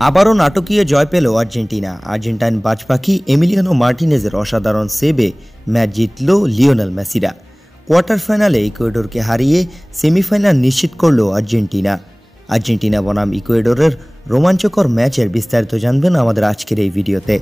আবারও নাটকীয় জয় পেল আর্জেন্টিনা। আর্জেন্টাইন বাজপাখি এমিলিয়ানো মার্টিনেজের অসাধারণ সেবে ম্যাচ জিতল লিওনেল মেসিরা। কোয়ার্টার ফাইনালে ইকুয়েডরকে হারিয়ে সেমিফাইনাল নিশ্চিত করল আর্জেন্টিনা। আর্জেন্টিনা বনাম ইকুয়েডরের রোমাঞ্চকর ম্যাচের বিস্তারিত জানবেন আমাদের আজকের এই ভিডিওতে।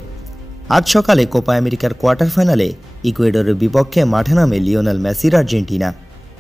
আজ সকালে কোপা আমেরিকার কোয়ার্টার ফাইনালে ইকুয়েডরের বিপক্ষে মাঠে নামে লিওনেল মেসির আর্জেন্টিনা।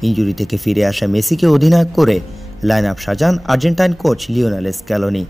ইঞ্জুরি থেকে ফিরে আসা মেসিকে অধিনায়ক করে লাইন আপ সাজান আর্জেন্টাইন কোচ লিওনেল স্ক্যালোনি।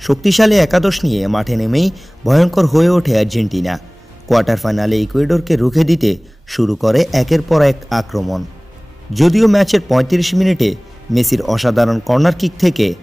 শক্তিশালী একাদশ নিয়ে মাঠে নেমেই ভয়ঙ্কর হয়ে ওঠে আর্জেন্টিনা। কোয়ার্টার ফাইনালে ইকুয়েডরকে রুখে দিতে শুরু করে একের পর এক আক্রমণ। যদিও ম্যাচের ৩৫ মিনিটে মেসির অসাধারণ কর্নার কিক থেকে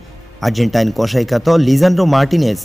আর্জেন্টাইন কষাইকাত লিজান্ড্রো মার্টিনেজ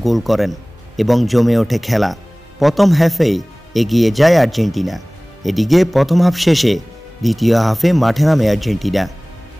গোল করেন এবং জমে ওঠে খেলা। প্রথম হাফেই এগিয়ে যায় আর্জেন্টিনা। এদিকে প্রথম হাফ শেষে দ্বিতীয় হাফে মাঠে নামে আর্জেন্টিনা।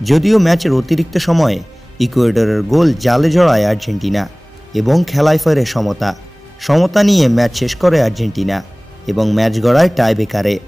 যদিও ম্যাচের অতিরিক্ত সময়ে ইকুয়েডরের গোল জালে জড়ায় আর্জেন্টিনা এবং খেলায় ফেরে সমতা। সমতা নিয়ে ম্যাচ শেষ করে আর্জেন্টিনা এবং ম্যাচ গড়ায় টাইবেকারে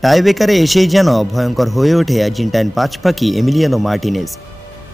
টাইবেকারে এসেই যেন ভয়ঙ্কর হয়ে ওঠে আর্জেন্টাইন পাঁচ পাখি এমিলিয়ানো মার্টিনেজ।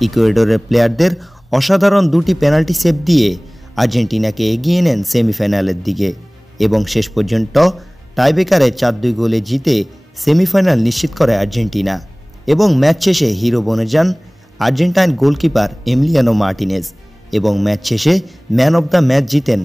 ইকুয়েডরের প্লেয়ারদের অসাধারণ দুটি পেনাল্টি সেভ দিয়ে আর্জেন্টিনাকে এগিয়ে নেন সেমিফাইনালের দিকে এবং শেষ পর্যন্ত টাইবেকারে চার দুই গোলে জিতে সেমিফাইনাল নিশ্চিত করে আর্জেন্টিনা এবং ম্যাচ শেষে হিরো বনে যান আর্জেন্টাইন গোলকিপার এমলিয়ানো মার্টিনেজ এবং ম্যাচ শেষে ম্যান অব দ্য ম্যাচ জিতেন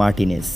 মার্টিনেজ।